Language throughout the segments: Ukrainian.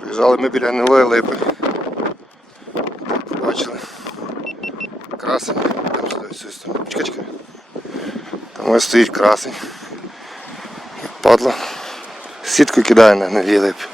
Приїжджали ми біля гнилої липи. Побачили. Красень. Там стоїть сторони. Чекай, чекай. Там ось стоїть красень. Як Падло. Сітку кидає на гнилій липі.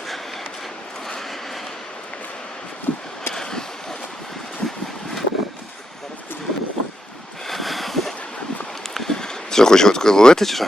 Що, хочеш такою ловити чи що?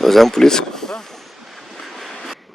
Веземо поліцію.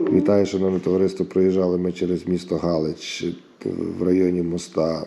Вітаю, шановне товариство. Проїжджали ми через місто Галич в районі моста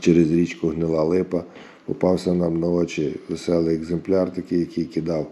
через річку Гнила Липа. Попався нам на очі веселий екземпляр, такий, який кидав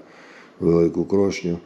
велику крошню.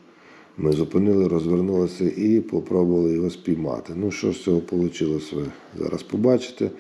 Ми зупинили, розвернулися і спробували його спіймати. Ну, що з цього вийшло, ви зараз побачите.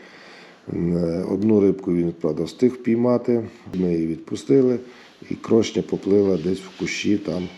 Е, Одну рибку він, правда, встиг впіймати, ми її відпустили, і крошня поплила десь в кущі, там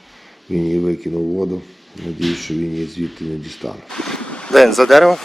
він її викинув у воду. Надіюсь, що він її звідти не дістане. День за дерево.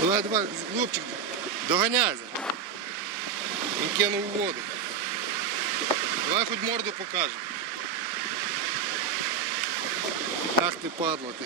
Давай, давай, глупчик, доганяй. Він кинув у воду. Давай хоч морду покажемо. Ах ти падла ти.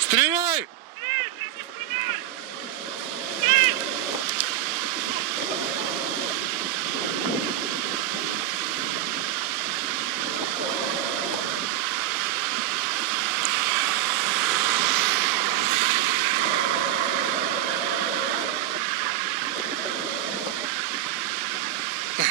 Стріляй!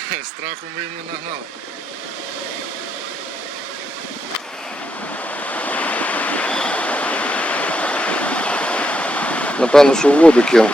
Страху ми йому нагнали. Напевно, що в воду кинув.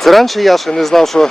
Це раніше я ще не знав, що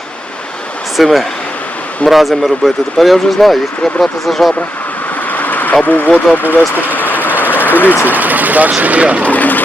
з цими мразями робити. Тепер я вже знаю, їх треба брати за жабри. Або в воду, або вести в поліцію. Так ще ніяк.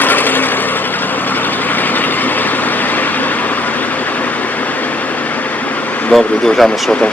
Добре, йду гляну, що там.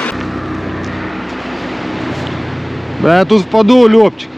Бля, я тут впаду, Льопчик.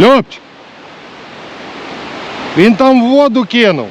Льопчик. Він там воду кинув.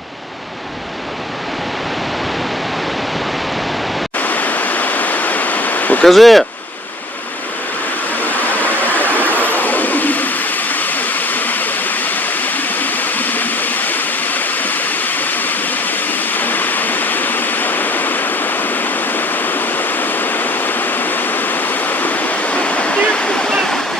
Покажи.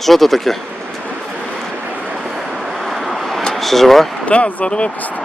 Що то таке? Ще жива? Так, зараз випустимо.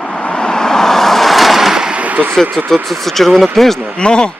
То це, то, то, це, це червонокнижна? Ну,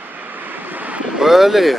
Блін.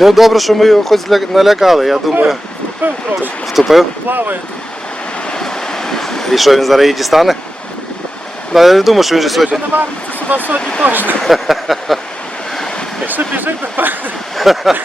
Ну добре, що ми його хоч зля- налякали, я думаю. купив трохи, Втопив? плаває. І що він зараз її дістане? Ну, я не думаю, що він же сьогодні. Якщо не вернеться сюди сьогодні точно. Якщо біжить, напевно.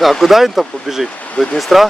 А куди він там побіжить? До Дністра?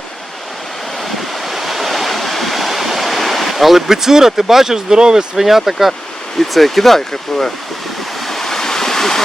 Але бицюра, ти бачив, здорова свиня така. І це, кидай, хай.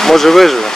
Може виживе.